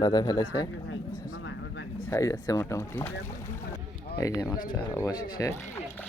বাধা ফেলেছে। সাইজ আছে মোটামুটি। এই যে মাছটা অবশেষে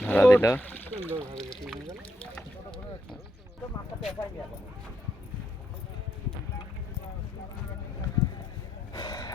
ধরা দিল।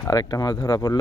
আরেকটা মাছ ধরা পড়ল।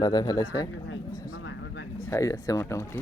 বাধা ফেলেছে। সাইজ আছে মোটামুটি।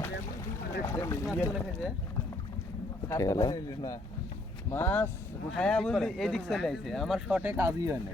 মাছ খায়া বলি এদিক চলে আইছে। আমার শটে কাজই হয় না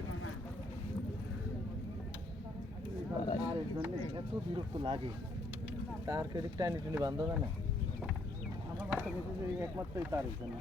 এত বিরক্ত লাগে তার কেদিক টানি টুনি বান্ধব না? আমার একমাত্রই তার এখানে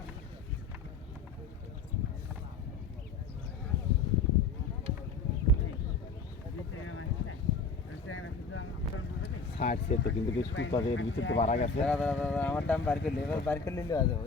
ছাড়ছে তো কিন্তু বেশ কুপারের ভিতর তো মারা গেছে দাদা দাদা দাদা আমার টাইম বার করলে এবার বার করলে লিয়ে যাবো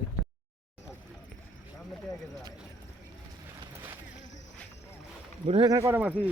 বুঝে এখানে করে মাছি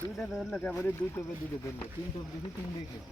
দুইটা ধরলো কেবলই দুই টোপে দুটো ধরলো তিন টোপ দিছি তিন দিয়ে খেয়েছি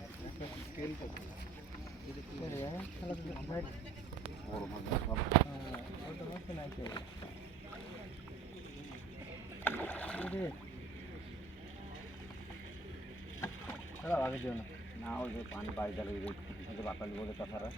चलो आगे जो ना। ना हो जो पानी पानी चल गई तो बापा लोगों का सफ़र है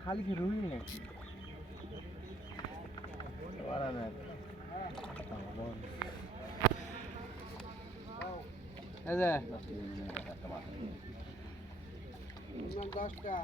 खाली की रूई नहीं दोबारा ना। ऐसे। दस का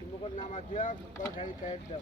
तुमको नाम आती है कल खाली कैट दो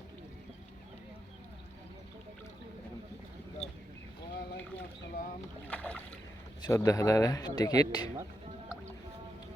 চোদ্দ হাজার টিকিট।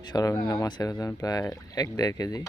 সর্বনিম্ন মাছের ওজন প্রায় এক দেড় কেজি।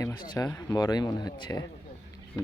এই মাছটা বড়ই মনে হচ্ছে।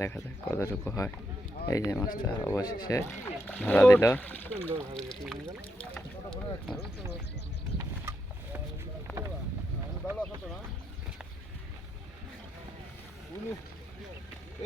দেখা যাক কতটুকু হয়। এই যে মাছটা অবশেষে ধরা দিল।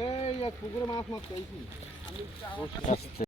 এই পুকুরে মাছ মাছ চাইছি আসছে